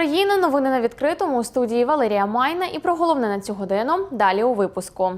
України. Новини на відкритому у студії Валерія Майна. І про головне на цю годину далі у випуску.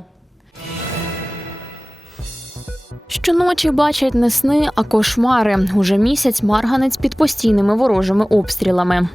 Щоночі бачать не сни, а кошмари. Уже місяць марганець під постійними ворожими обстрілами.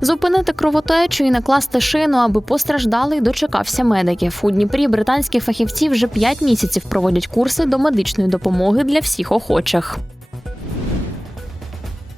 Зупинити кровотечу і накласти шину, аби постраждалий дочекався медиків. У Дніпрі британські фахівці вже 5 місяців проводять курси до медичної допомоги для всіх охочих.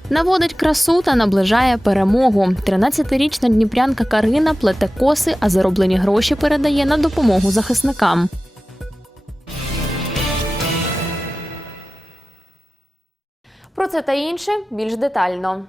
Наводить красу та наближає перемогу. 13-річна дніпрянка Карина плете коси, а зароблені гроші передає на допомогу захисникам. Про це та інше більш детально.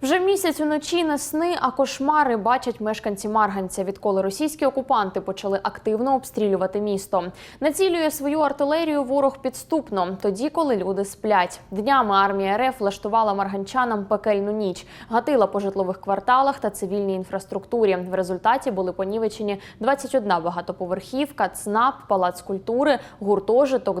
Вже місяць уночі не сни, а кошмари бачать мешканці Марганця, відколи російські окупанти почали активно обстрілювати місто. Націлює свою артилерію ворог підступно, тоді, коли люди сплять. Днями армія РФ влаштувала марганчанам пекельну ніч, гатила по житлових кварталах та цивільній інфраструктурі. В результаті були понівечені 21 багатоповерхівка, ЦНАП, палац культури, гуртожиток,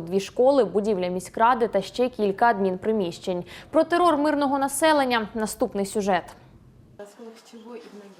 дві школи, будівля міськради та ще кілька адмінприміщень. Про терор мирного населення наступний сюжет.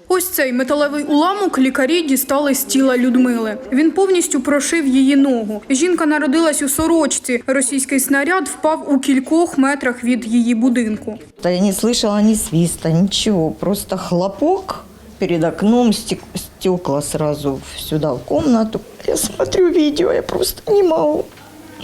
Ось цей металевий уламок лікарі дістали з тіла Людмили. Він повністю прошив її ногу. Жінка народилась у сорочці. Російський снаряд впав у кількох метрах від її будинку. Да Я не слышала ни свиста, ничего. Просто хлопок перед окном, стек- стекла сразу сюда в комнату. Я смотрю видео, я просто не могу.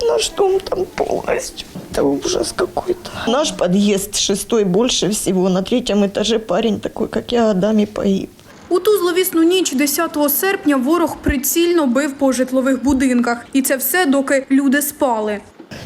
Наш дом там полностью Это ужас какой-то. Наш подъезд шестой больше всего. На третьем этаже парень такой, как я, годами погиб. У ту зловісну ніч 10 серпня ворог прицільно бив по житлових будинках. І це все, доки люди спали.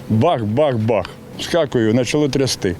Бах, бах, бах. Скакую, почало трясти.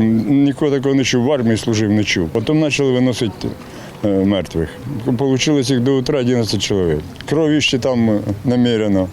М, Ніколи такого не чув, в армії служив, не чув. Потім почали виносити е, мертвих. Получилось їх до утра 11 чоловік. Крові ще там е, намірено.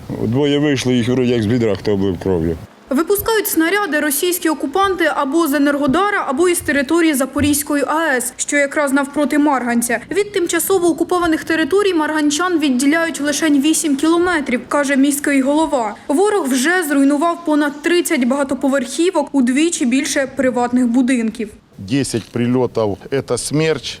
Двоє вийшли, їх вроді як з відра, хто облив кров'ю. Випускають снаряди російські окупанти або з Енергодара, або із території Запорізької АЕС, що якраз навпроти Марганця. Від тимчасово окупованих територій марганчан відділяють лише 8 кілометрів, каже міський голова. Ворог вже зруйнував понад 30 багатоповерхівок, удвічі більше приватних будинків. 10 прилетов – это смерч,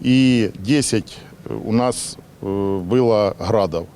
и 10 у нас э, было градов.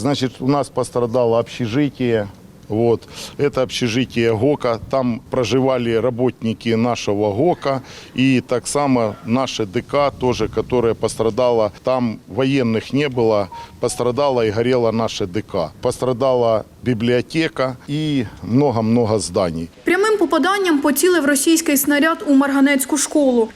Значит, у нас пострадало общежитие, вот. Это общежитие ГОКа. Там проживали работники нашего ГОКа. И так само наше ДК тоже, которое пострадало. Там военных не было. Пострадало и горело наше ДК. Пострадала библиотека и много-много зданий. Прямим попаданням поцілив російський снаряд у Марганецьку школу.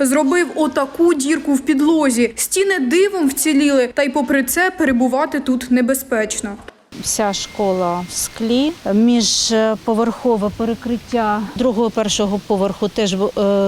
Зробив отаку дірку в підлозі. Стіни дивом вціліли, та й попри це перебувати тут небезпечно. Вся школа в склі, міжповерхове перекриття другого першого поверху теж е,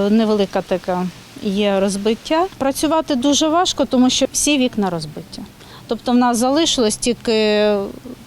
невелика така є розбиття. Працювати дуже важко, тому що всі вікна розбиті. Тобто в нас залишилось тільки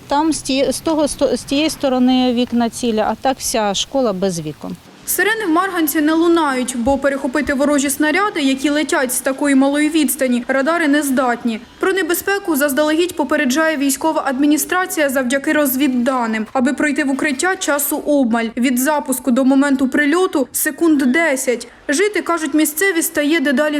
там з тієї, з того, з тієї сторони вікна ціля, а так вся школа без вікон. Сирени в Марганці не лунають, бо перехопити ворожі снаряди, які летять з такої малої відстані, радари не здатні. Про небезпеку заздалегідь попереджає військова адміністрація завдяки розвідданим. Аби пройти в укриття часу обмаль. Від запуску до моменту прильоту секунд 10. Жити, кажуть місцеві, стає дедалі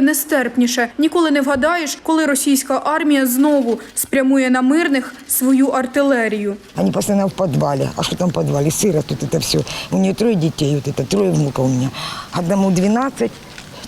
нестерпніше. Ніколи не вгадаєш, коли російська армія знову спрямує на мирних свою артилерію. Они постоянно в подвале. А что там в подвале? Сыро тут это все. У нее трое детей, вот это трое внуков у меня. Одному 12,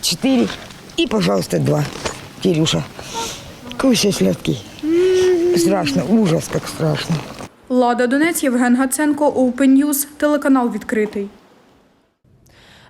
4 и, пожалуйста, два. Кирюша. Куся сладкий. Страшно, ужас, как страшно. Лада Донець, Євген Гаценко, Open News, телеканал відкритий.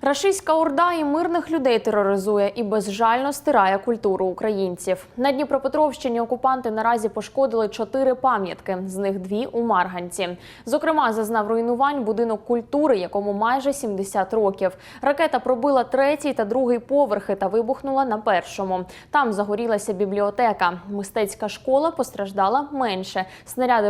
Рашистська орда і мирних людей тероризує і безжально стирає культуру українців. На Дніпропетровщині окупанти наразі пошкодили чотири пам'ятки, з них дві у Марганці. Зокрема, зазнав руйнувань будинок культури, якому майже 70 років. Ракета пробила третій та другий поверхи та вибухнула на першому. Там загорілася бібліотека. Мистецька школа постраждала менше. Снаряди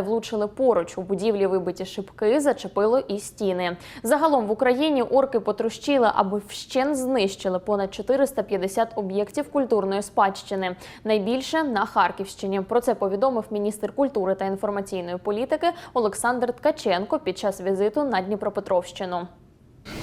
влучили поруч. У будівлі вибиті шибки, зачепило і стіни. Загалом в Україні орки потрощили, аби вщен знищили понад 450 об'єктів культурної спадщини. Найбільше на Харківщині. Про це повідомив міністр культури та інформаційної політики Олександр Ткаченко під час візиту на Дніпропетровщину.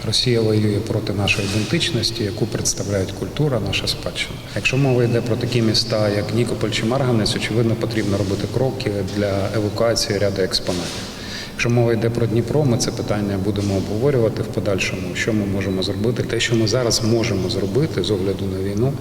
Росія воює проти нашої ідентичності, яку представляють культура, наша спадщина. Якщо мова йде про такі міста, як Нікополь чи Марганець, очевидно, потрібно робити кроки для евакуації ряду експонатів. Якщо мова йде про Дніпро, ми це питання будемо обговорювати в подальшому. Що ми можемо зробити? Те, що ми зараз можемо зробити з огляду на війну,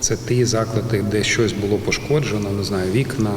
це ті заклади, де щось було пошкоджено, не знаю, вікна,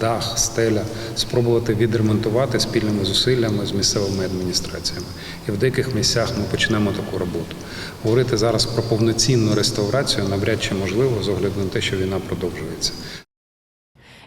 дах, стеля, спробувати відремонтувати спільними зусиллями з місцевими адміністраціями. І в деяких місцях ми почнемо таку роботу. Говорити зараз про повноцінну реставрацію навряд чи можливо з огляду на те, що війна продовжується.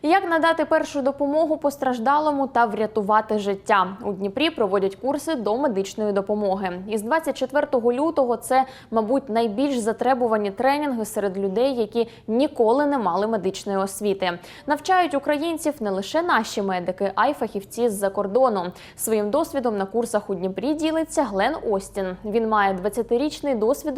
Як надати першу допомогу постраждалому та врятувати життя у Дніпрі проводять курси до медичної допомоги. Із 24 лютого це, мабуть, найбільш затребувані тренінги серед людей, які ніколи не мали медичної освіти. Навчають українців не лише наші медики, а й фахівці з-за кордону. Своїм досвідом на курсах у Дніпрі ділиться Глен Остін. Він має 20-річний досвід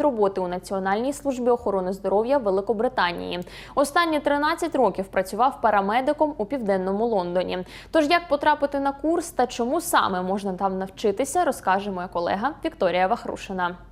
роботи у Національній службі охорони здоров'я Великобританії. Останні 13 років працював парамедиком у південному Лондоні. Тож як потрапити на курс та чому саме можна там навчитися, розкаже моя колега Вікторія Вахрушина.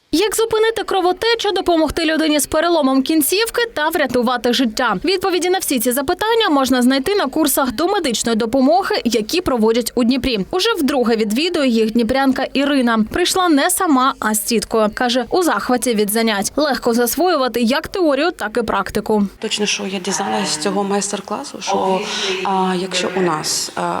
Як зупинити кровотечу, допомогти людині з переломом кінцівки та врятувати життя? Відповіді на всі ці запитання можна знайти на курсах до медичної допомоги, які проводять у Дніпрі. Уже вдруге відвідує їх дніпрянка Ірина. Прийшла не сама, а з тіткою. каже у захваті від занять. Легко засвоювати як теорію, так і практику. Точно, що я дізналася з цього майстер-класу, що а, якщо у нас а,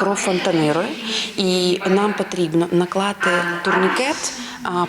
кров фонтанирує і нам потрібно наклати турнікет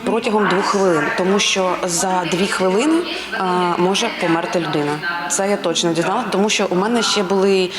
протягом двох хвилин, тому що за дві хвилини може померти людина. Це я точно дізналася, тому що у мене ще були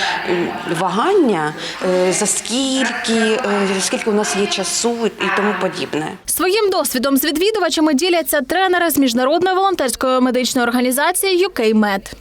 вагання е, за скільки, е, скільки у нас є часу і тому подібне. Своїм досвідом з відвідувачами діляться тренери з міжнародної волонтерської медичної організації UK Med.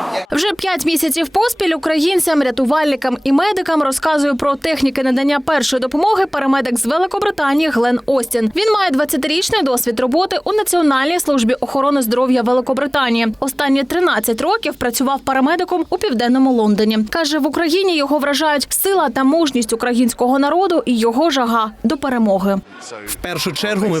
Вже п'ять місяців поспіль українцям, рятувальникам і медикам розказує про техніки надання першої допомоги парамедик з Великобританії Глен Остін. Він має 20-річний досвід роботи у Національній службі охорони здоров'я Великобританії. Останні 13 років працював парамедиком у південному Лондоні. каже, в Україні його вражають сила та мужність українського народу і його жага до перемоги. В першу чергу ми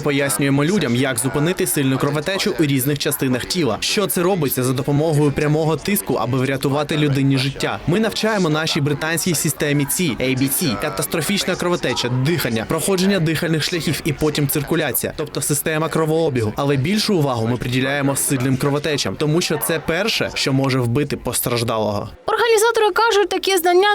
пояснюємо людям, як зупинити сильну кровотечу у різних частинах тіла. Що це робиться за допомогою прямого тиску, аби врятувати людині життя. Ми навчаємо нашій британській системі ці ABC, катастрофічна кровотеча, дихання, проходження дихальних шляхів і потім циркуляція, тобто система кровообігу. Але більшу увагу ми приділяємо сильним кровотечам, тому що це перше, що може вбити постраждалого. Організатори кажуть, такі знання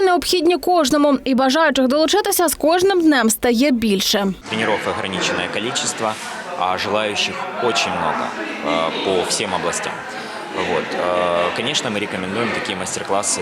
необхідні кожному, і бажаючих долучитися з кожним днем стає більше. Тренеров ограниченное количество, а желающих очень много э, по всем областям. Вот. э, Конечно, мы рекомендуем такие мастер-классы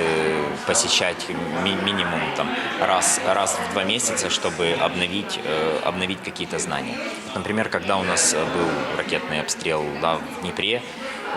посещать ми- минимум там, раз, раз в два месяца, чтобы обновить, э, обновить какие-то знания. Вот, Например, когда у нас э, был ракетный обстрел да, в Днепре,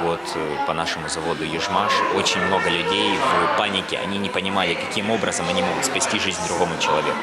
вот, э, по нашему заводу Ежмаш, очень много людей в панике, они не понимали, каким образом они могут спасти жизнь другому человеку.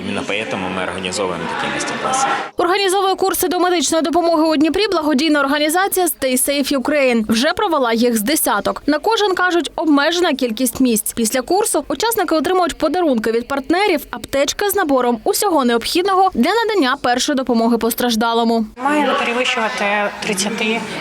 Именно поэтому мы организовываем такие мастер-классы. Організовує курси до медичної допомоги у Дніпрі благодійна організація Stay Safe Ukraine. Вже провела їх з десяток. На кожен кажуть обмежена кількість місць. Після курсу учасники отримують подарунки від партнерів, аптечки з набором усього необхідного для надання першої допомоги постраждалому. Має не перевищувати 30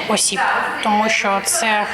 осіб, тому що це е,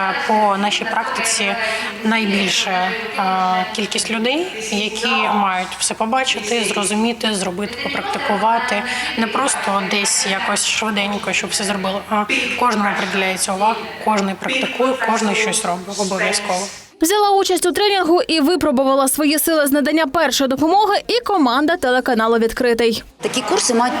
по нашій практиці найбільша е, кількість людей, які мають все побачити, зрозуміти, зробити, попрактикувати. Не просто десь якось швиденько, щоб все зробили. А кожному приділяється увага, кожен практикує, кожен щось робить обов'язково. Взяла участь у тренінгу і випробувала свої сили з надання першої допомоги. І команда телеканалу відкритий. Такі курси мають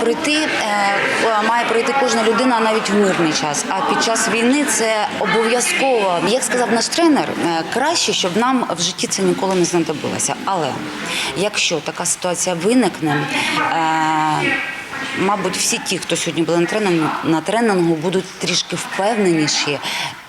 пройти, е, має пройти кожна людина навіть в мирний час. А під час війни це обов'язково. Як сказав наш тренер, е, краще, щоб нам в житті це ніколи не знадобилося. Але якщо така ситуація виникне, е, мабуть, всі ті, хто сьогодні були на тренінгу, будуть трішки впевненіші,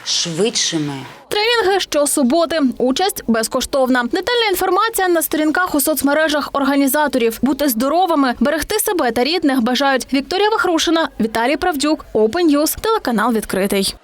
швидшими. Тренінги щосуботи. Участь безкоштовна. Детальна інформація на сторінках у соцмережах організаторів. Бути здоровими, берегти себе та рідних бажають Вікторія Вахрушина, Віталій Правдюк, Open телеканал відкритий.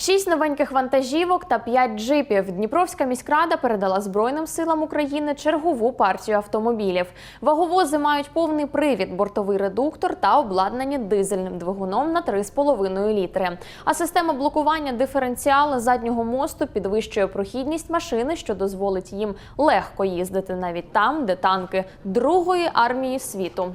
Шість новеньких вантажівок та п'ять джипів. Дніпровська міськрада передала Збройним силам України чергову партію автомобілів. Ваговози мають повний привід, бортовий редуктор та обладнані дизельним двигуном на 3,5 літри. А система блокування диференціала заднього мосту підвищує прохідність машини, що дозволить їм легко їздити навіть там, де танки Другої армії світу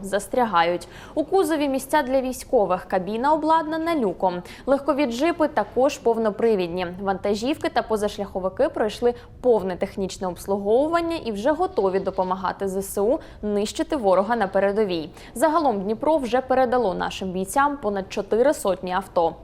застрягають. У кузові місця для військових, кабіна обладнана люком. Легкові джипи також повнопривідні. Вантажівки та позашляховики пройшли повне технічне обслуговування і вже готові допомагати ЗСУ нищити ворога на передовій. Загалом Дніпро вже передало нашим бійцям понад чотири сотні авто.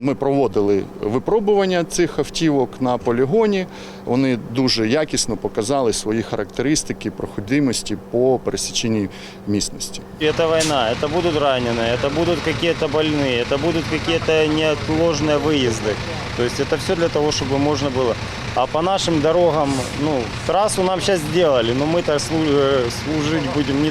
Ми проводили випробування цих автівок на полігоні. Вони дуже якісно показали свої характеристики проходимості по пересіченій місності. Это война, это будут раненые, это будут какие-то больные, это будут какие-то неотложные выезды. То есть это все для того, чтобы можно было. А по нашим дорогам, ну, трассу нам сейчас сделали, но мы-то слу- э, служить будем не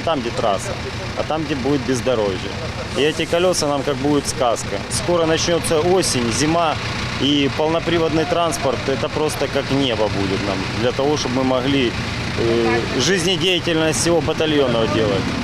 там, где трасса, а там, где будет бездорожье. И эти колеса нам как будет сказка. Скоро начнется осень, зима, и полноприводный транспорт это просто как небо будет нам для того, чтобы мы могли э, жизнедеятельность всего батальона делать.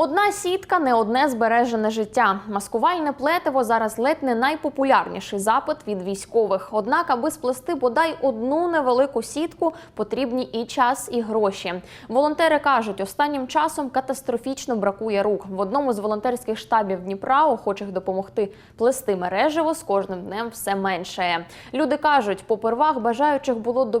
Одна сітка не одне збережене життя. Маскувальне плетиво зараз ледь не найпопулярніший запит від військових. Однак, аби сплести бодай одну невелику сітку, потрібні і час, і гроші. Волонтери кажуть, останнім часом катастрофічно бракує рук. В одному з волонтерських штабів Дніпра охочих допомогти плести мережево з кожним днем все меншає. Люди кажуть, попервах бажаючих було до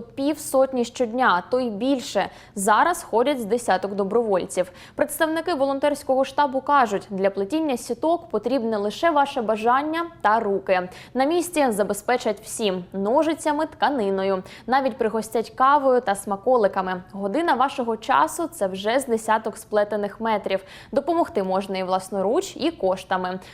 пів сотні щодня, а то й більше. Зараз ходять з десяток добровольців. Представники волонтерського штабу кажуть, для плетіння сіток потрібне лише ваше бажання та руки. На місці забезпечать всім ножицями, тканиною, навіть пригостять кавою та смаколиками. Година вашого часу це вже з десяток сплетених метрів. Допомогти можна і власноруч, і коштами.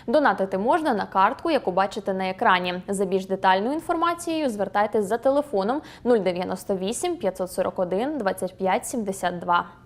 Донатити можна на картку, яку бачите на екрані. За більш детальною інформацією звертайтесь за телефоном 098 541 25 72.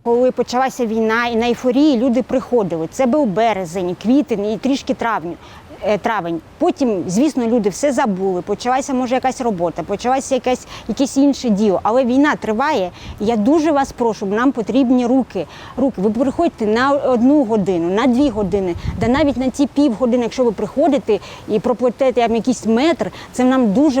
Коли почалася війна і на ейфорії люди приходили. Це був березень, квітень і трішки травню. Е, Травень. Потім, звісно, люди все забули. Почалася може якась робота, почалася якась якесь інше діло. Але війна триває. Я дуже вас прошу, нам потрібні руки. Руки. Ви приходьте на одну годину, на дві години, да навіть на ті півгодини, якщо ви приходите і проплетете якийсь метр, це нам дуже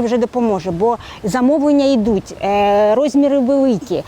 вже допоможе. Бо замовлення йдуть, е, розміри великі,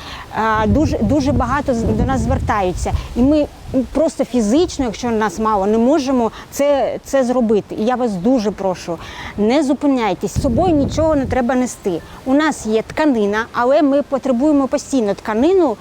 дуже дуже багато до нас звертаються, і ми. Просто фізично, якщо нас мало, не можемо це, це зробити. І я вас дуже прошу, не зупиняйтесь. З собою нічого не треба нести. У нас є тканина, але ми потребуємо постійно тканину,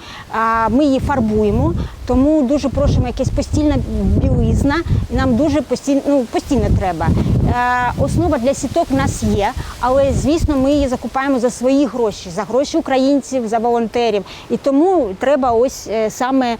ми її фарбуємо, тому дуже просимо якась постільна білизна. Нам дуже постійно, ну, постійно треба. Е, Основа для сіток в нас є, але звісно, ми її закупаємо за свої гроші, за гроші українців, за волонтерів. І тому треба ось е, саме е,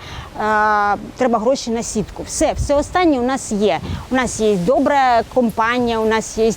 треба гроші на сітку. Все, все останнє у нас є. У нас є добра компанія, у нас є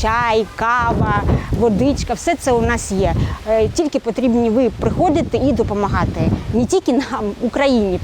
чай, кава, водичка. Все це у нас є. Е, Тільки потрібні ви приходити і допомагати не тільки нам, Україні.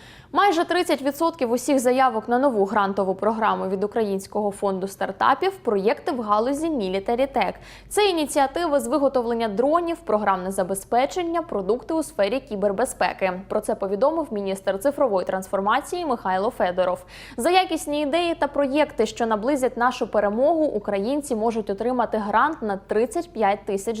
Майже 30% усіх заявок на нову грантову програму від Українського фонду стартапів проєкти в галузі Military Tech. Це ініціативи з виготовлення дронів, програмне забезпечення, продукти у сфері кібербезпеки. Про це повідомив міністр цифрової трансформації Михайло Федоров. За якісні ідеї та проєкти, що наблизять нашу перемогу, українці можуть отримати грант на 35 тисяч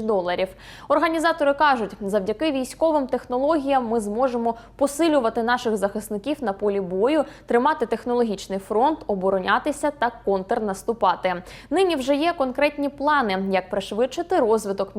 доларів. Організатори кажуть, завдяки військовим технологіям ми зможемо посилювати наших захисників на полі бою, тримати технологічний фронт, оборонятися та контрнаступати. Нині вже є конкретні плани, як пришвидшити розвиток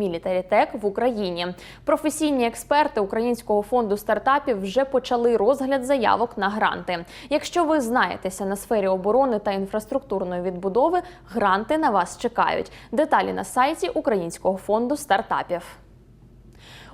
Tech в Україні. Професійні експерти Українського фонду стартапів вже почали розгляд заявок на гранти. Якщо ви знаєтеся на сфері оборони та інфраструктурної відбудови, гранти на вас чекають. Деталі на сайті Українського фонду стартапів.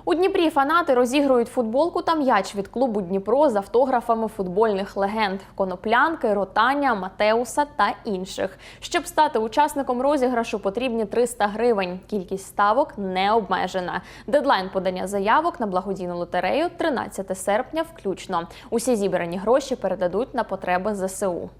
У Дніпрі фанати розігрують футболку та м'яч від клубу Дніпро з автографами футбольних легенд Коноплянки, Ротаня, Матеуса та інших. Щоб стати учасником розіграшу, потрібні 300 гривень. Кількість ставок не обмежена. Дедлайн подання заявок на благодійну лотерею 13 серпня включно. Усі зібрані гроші передадуть на потреби ЗСУ.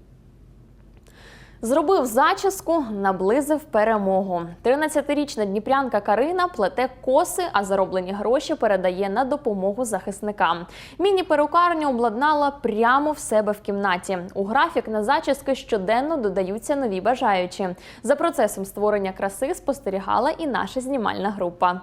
Зробив зачіску, наблизив перемогу. 13-річна дніпрянка Карина плете коси, а зароблені гроші передає на допомогу захисникам. Міні-перукарню обладнала прямо в себе в кімнаті. У графік на зачіски щоденно додаються нові бажаючі. За процесом створення краси спостерігала і наша знімальна група.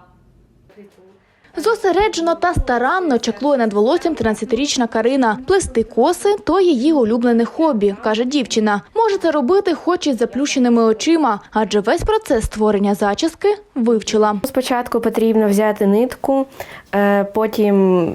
Зосереджено та старанно чаклує над волоссям 13-річна Карина. Плести коси – то її улюблене хобі, каже дівчина. Може це робити хоч з заплющеними очима, адже весь процес створення зачіски вивчила. Спочатку потрібно взяти нитку, е, потім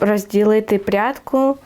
розділити прядку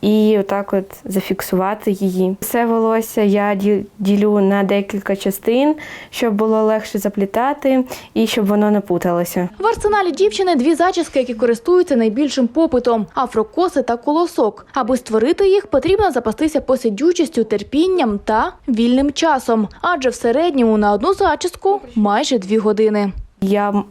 і отак от зафіксувати її. Все волосся я ді- ділю на декілька частин, щоб було легше заплітати і щоб воно не путалося. В арсеналі дівчини дві зачіски, які користуються найбільшим попитом – афрокоси та колосок. Аби створити їх, потрібно запастися посидючістю, терпінням та вільним часом. Адже в середньому на одну зачіску майже дві години. Я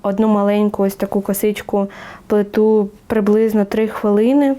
одну маленьку ось таку косичку плету приблизно 3 хвилини,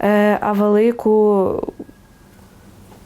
е, а велику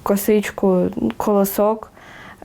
косичку, колосок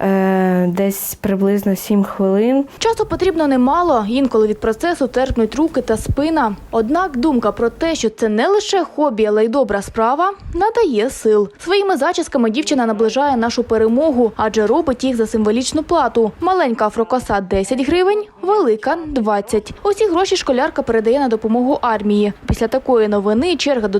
е, десь приблизно 7 хвилин. Часу потрібно немало, інколи від процесу терпнуть руки та спина. Однак думка про те, що це не лише хобі, але й добра справа, надає сил. Своїми зачісками дівчина наближає нашу перемогу, адже робить їх за символічну плату. Маленька афрокоса 10 гривень, велика 20. Усі гроші школярка передає на допомогу армії. Після такої новини черга до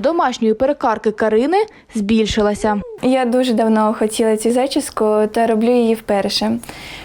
домашньої перекарки Карини збільшилася. Я дуже давно хотіла цю зачіску та роблю її вперше.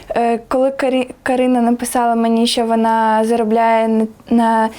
Е, Коли Карина написала мені, що вона заробляє на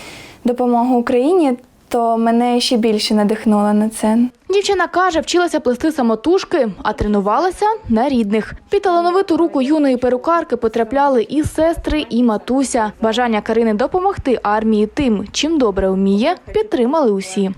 допомогу Україні, то мене ще більше надихнуло на це. Дівчина каже, вчилася плести самотужки, а тренувалася на рідних. Під талановиту руку юної перукарки потрапляли і сестри, і матуся. Бажання Карини допомогти армії тим, чим добре вміє, підтримали усі.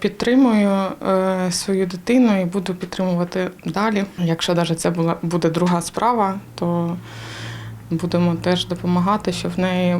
Підтримую е, свою дитину і буду підтримувати далі. Якщо навіть це була буде друга справа, то будемо теж допомагати, щоб в неї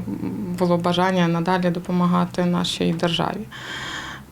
було бажання надалі допомагати нашій державі.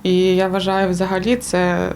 І я вважаю, взагалі це е,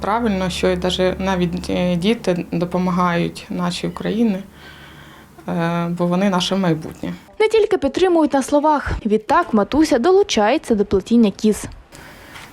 правильно, що навіть е, діти допомагають нашій Україні, е, бо вони наше майбутнє. Не тільки підтримують на словах. Відтак матуся долучається до плетіння кіз.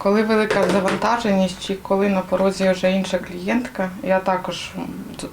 Коли велика завантаженість чи коли на порозі вже інша клієнтка, я також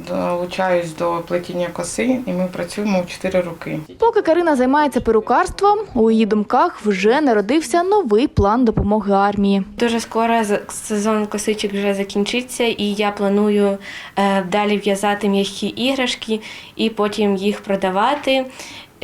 долучаюсь до плетіння коси, і ми працюємо в 4 роки. Поки Карина займається перукарством, у її думках вже народився новий план допомоги армії. Дуже скоро сезон косичок вже закінчиться, і я планую е, далі в'язати м'які іграшки і потім їх продавати.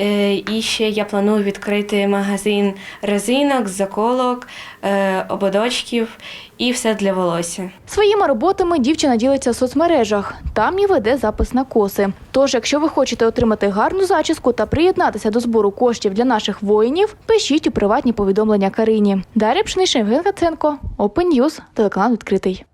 Е, І ще я планую відкрити магазин резинок, заколок, е, ободочків і все для волосся. Своїми роботами дівчина ділиться в соцмережах. Там і веде запис на коси. Тож, якщо ви хочете отримати гарну зачіску та приєднатися до збору коштів для наших воїнів, пишіть у приватні повідомлення Карині. Дар'я Пшниш, Євген Каценко, Open News, телеканал відкритий.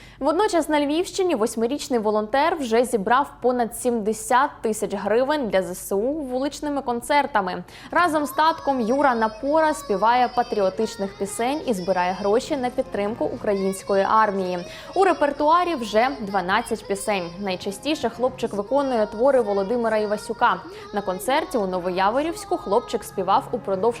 Водночас на Львівщині восьмирічний волонтер вже зібрав понад 70 тисяч гривень для ЗСУ вуличними концертами. Разом з татком Юра Напора співає патріотичних пісень і збирає гроші на підтримку української армії. У репертуарі вже 12 пісень. Найчастіше хлопчик виконує твори Володимира Івасюка. На концерті у Новояворівську хлопчик співав упродовж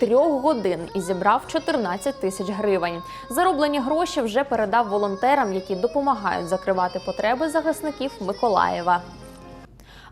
трьох годин і зібрав 14 тисяч гривень. Зароблені гроші вже передав волонтерам, які допомагають закривати потреби захисників Миколаєва.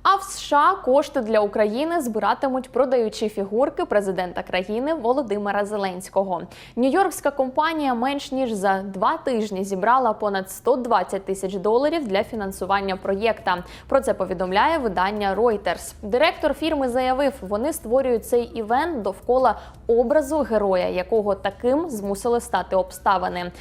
А в США кошти для України збиратимуть продаючи фігурки президента країни Володимира Зеленського. Нью-Йоркська компанія менш ніж за два тижні зібрала понад 120 тисяч доларів для фінансування проєкта. Про це повідомляє видання Reuters. Директор фірми заявив, вони створюють цей івент довкола образу героя, якого таким змусили стати обставини.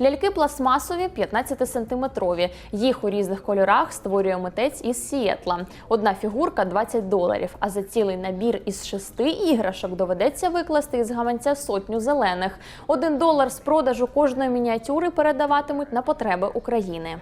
Ляльки пластмасові 15-сантиметрові. Їх у різних кольорах створює митець із Сієтла. Одна фігурка 20 доларів. А за цілий набір із шести іграшок доведеться викласти із гаманця сотню зелених. Один долар з продажу кожної мініатюри передаватимуть на потреби України.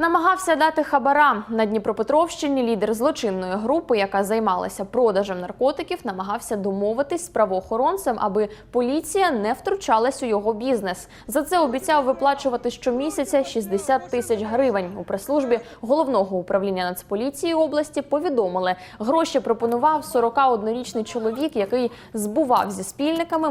Намагався дати хабара на Дніпропетровщині. Лідер злочинної групи, яка займалася продажем наркотиків, намагався домовитись з правоохоронцем, аби поліція не втручалась у його бізнес. За це обіцяв виплачувати щомісяця 60 тисяч гривень. У прес-службі головного управління Нацполіції області повідомили, гроші пропонував 41-річний чоловік, який збував зі спільниками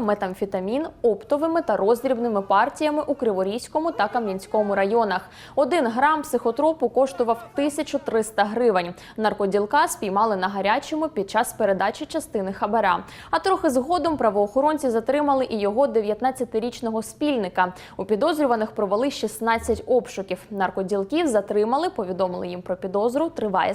метамфетамін оптовими та роздрібними партіями у Криворізькому та Кам'янському районах. Один грам психотропу коштував 1300 гривень. Наркоділка спіймали на гарячому під час передачі частини хабара. А трохи згодом правоохоронці затримали і його 19-річного спільника. У підозрюваних провели 16 обшуків. Наркоділків затримали, повідомили їм про підозру. Триває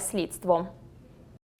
слідство.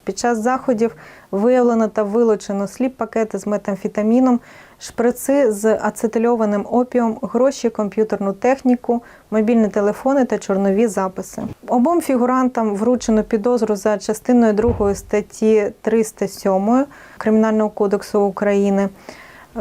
Під час заходів виявлено та вилучено сліп-пакети з метамфетаміном, шприци з ацетильованим опіум, гроші, комп'ютерну техніку, мобільні телефони та чорнові записи. Обом фігурантам вручено підозру за частиною 2 статті 307 Кримінального кодексу України.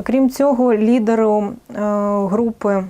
Крім цього, лідеру е, групи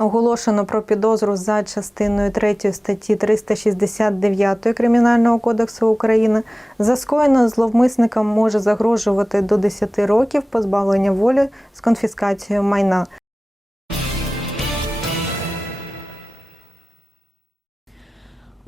Оголошено про підозру за частиною 3 статті 369 Кримінального кодексу України. За скоєно зловмисникам може загрожувати до 10 років позбавлення волі з конфіскацією майна.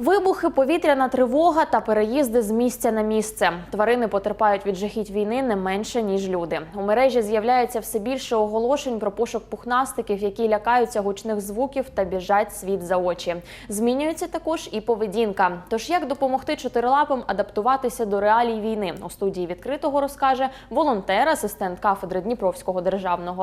Вибухи, повітряна тривога та переїзди з місця на місце. Тварини потерпають від жахіть війни не менше ніж люди. У мережі з'являється все більше оголошень про пошук пухнастиків, які лякаються гучних звуків та біжать світ за очі. Змінюється також і поведінка. Тож як допомогти чотирилапим адаптуватися до реалій війни? У студії відкритого розкаже волонтер, асистент кафедри Дніпровського державного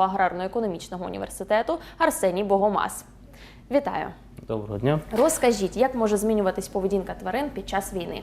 аграрно-економічного університету Арсеній Богомаз. Вітаю! Доброго дня. Розкажіть, як може змінюватись поведінка тварин під час війни?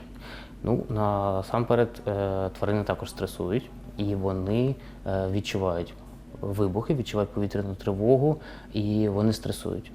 Ну насамперед е, тварини також стресують і вони е, відчувають вибухи, відчувають повітряну тривогу і вони стресують.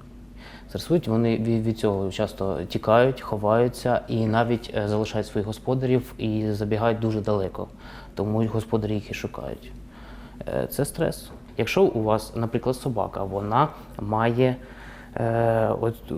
Стресують, вони від цього часто тікають, ховаються і навіть е, залишають своїх господарів і забігають дуже далеко, тому господарі їх і шукають. Це стрес. Якщо у вас, наприклад, собака, вона має от, е,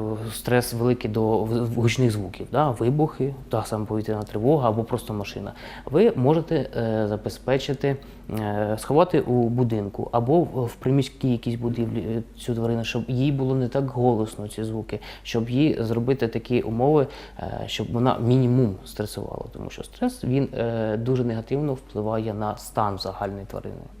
стрес великий до гучних звуків, да? вибухи, та сама повітряна тривога або просто машина, ви можете е, забезпечити, е, сховати у будинку або в приміській якійсь будівлі е, цю тварину, щоб їй було не так голосно ці звуки, щоб їй зробити такі умови, е, щоб вона мінімум стресувала, тому що стрес він е, дуже негативно впливає на стан загальної тварини.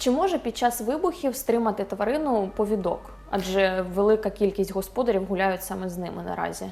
Чи може під час вибухів стримати тварину повідок? Адже велика кількість господарів гуляють саме з ними наразі.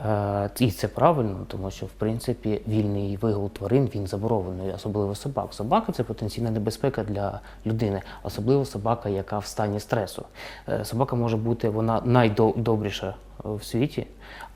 Е, І це правильно, тому що в принципі вільний вигул тварин він заборонений, особливо собак. Собака це потенційна небезпека для людини, особливо собака, яка в стані стресу. Е, Собака може бути вона найдобріша в світі,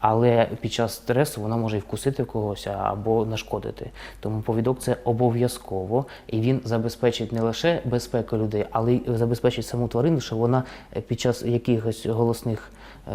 але під час стресу вона може і вкусити когось або нашкодити. Тому повідок це обов'язково, і він забезпечить не лише безпеку людей, але й забезпечить саму тварину, що вона е, під час якихось голосних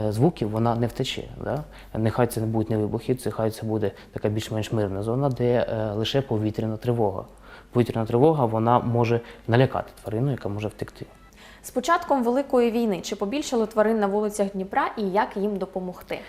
е, звуків вона не втече. Да? Нехай це не будуть не вибухи, це хай це буде така більш-менш мирна зона, де е, лише повітряна тривога. Повітряна тривога вона може налякати тварину, яка може втекти. З початком великої війни чи побільшало тварин на вулицях Дніпра і як їм допомогти?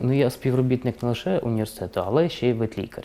Ну, я співробітник не лише університету, але ще й ветлікар.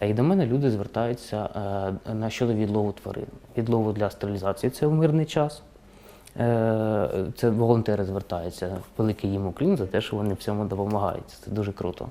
Е, І до мене люди звертаються е, на щодо відлову тварин. Відлову для стерилізації це в мирний час. Е, Це волонтери звертаються. в Великий їм уклін за те, що вони в цьому допомагають. Це дуже круто.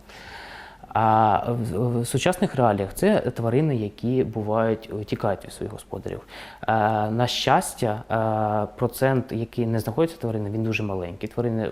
А в, сучасних реаліях це тварини, які бувають тікають від своїх господарів. Е, на щастя, е, процент, який не знаходиться тварини, він дуже маленький. Тварини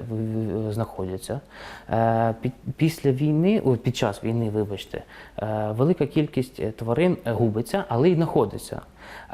знаходяться. Е, після війни, під час війни, вибачте, велика кількість тварин губиться, але й знаходиться.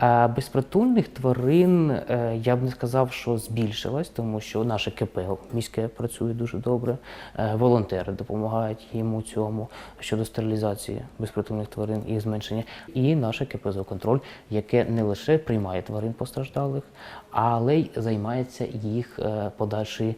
Е, Безпритульних тварин е, я б не сказав, що збільшилось, тому що наше КП міське працює дуже добре. Е, Волонтери допомагають їм у цьому щодо стерилізації безпритульних тварин і зменшення. І наше КП «Зооконтроль», яке не лише приймає тварин постраждалих, але й займається їх подальшим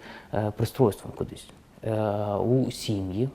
пристройством кудись. Е, у сім'ї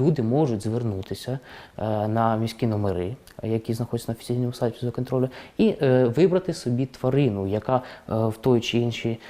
люди можуть звернутися е, на міські номери, які знаходяться на офіційному сайті контролю, і е, вибрати собі тварину, яка в той чи іншій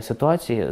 ситуації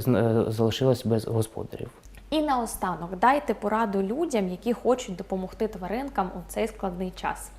залишилась без господарів. І наостанок дайте пораду людям, які хочуть допомогти тваринкам у цей складний час.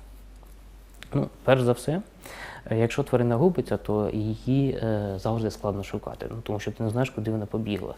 Ну, перш за все, е, якщо тварина губиться, то її е, завжди складно шукати, ну, тому що ти не знаєш, куди вона побігла.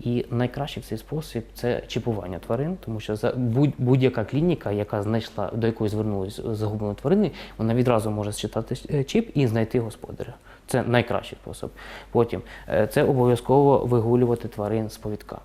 І найкращий цей спосіб це чіпування тварин, тому що за будь- будь-яка клініка, яка знайшла до якої звернулись загублені тварини, вона відразу може считати е, чіп і знайти господаря. Це найкращий спосіб. Потім це обов'язково вигулювати тварин з повідками.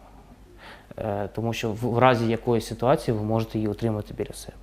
Тому що в разі якоїсь ситуації ви можете її отримати біля себе.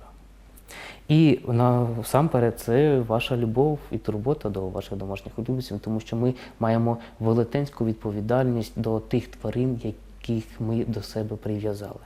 І насамперед це ваша любов і турбота до ваших домашніх улюбленців, тому що ми маємо велетенську відповідальність до тих тварин, яких ми до себе прив'язали.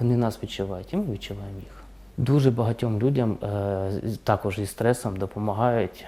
Вони нас відчувають, і ми відчуваємо їх. Дуже багатьом людям е, також із стресом допомагають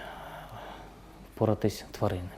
поратись тварини.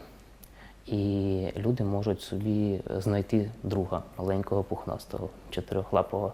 І люди можуть собі знайти друга маленького пухнастого, чотирьохлапого.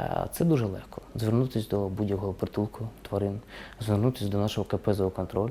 Е, Це дуже легко. Звернутися до будь-якого притулку тварин, звернутися до нашого КП «Зооконтроль»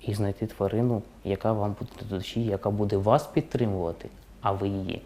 і знайти тварину, яка вам буде до душі, яка буде вас підтримувати, а ви її.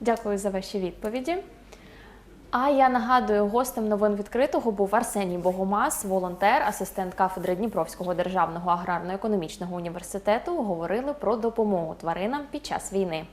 Дякую за ваші відповіді. А я нагадую, гостем новин відкритого був Арсеній Богомаз, волонтер, асистент кафедри Дніпровського державного аграрно-економічного університету. Говорили про допомогу тваринам під час війни.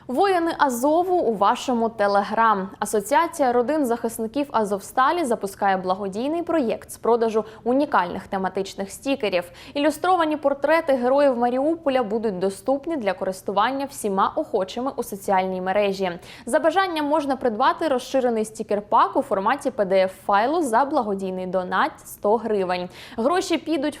Воїни Азову у вашому телеграм. Асоціація родин захисників Азовсталі запускає благодійний проєкт з продажу унікальних тематичних стікерів. Ілюстровані портрети героїв Маріуполя будуть доступні для користування всіма охочими у соціальній мережі. За бажанням можна придбати розширений стікер-пак у форматі pdf файлу за благодійний донат 100 гривень. Гроші підуть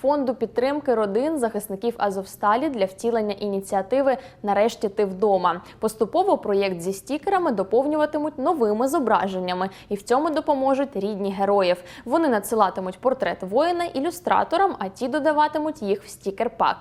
фонду підтримки родин захисників Азовсталі для втілення ініціативи Нарешті ти вдома. Поступово проєкт зі стікерами доповнюватимуть новими зображеннями, і в цьому допоможуть рідні героїв. Вони надсилатимуть портрет воїна ілюстраторам, а ті додаватимуть їх в стікер-пак.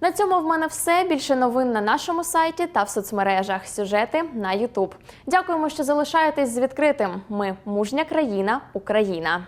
На цьому в мене все. Більше новин на нашому сайті та в соцмережах. Сюжети на Ютуб. Дякуємо, що залишаєтесь з відкритим. Ми мужня країна, Україна.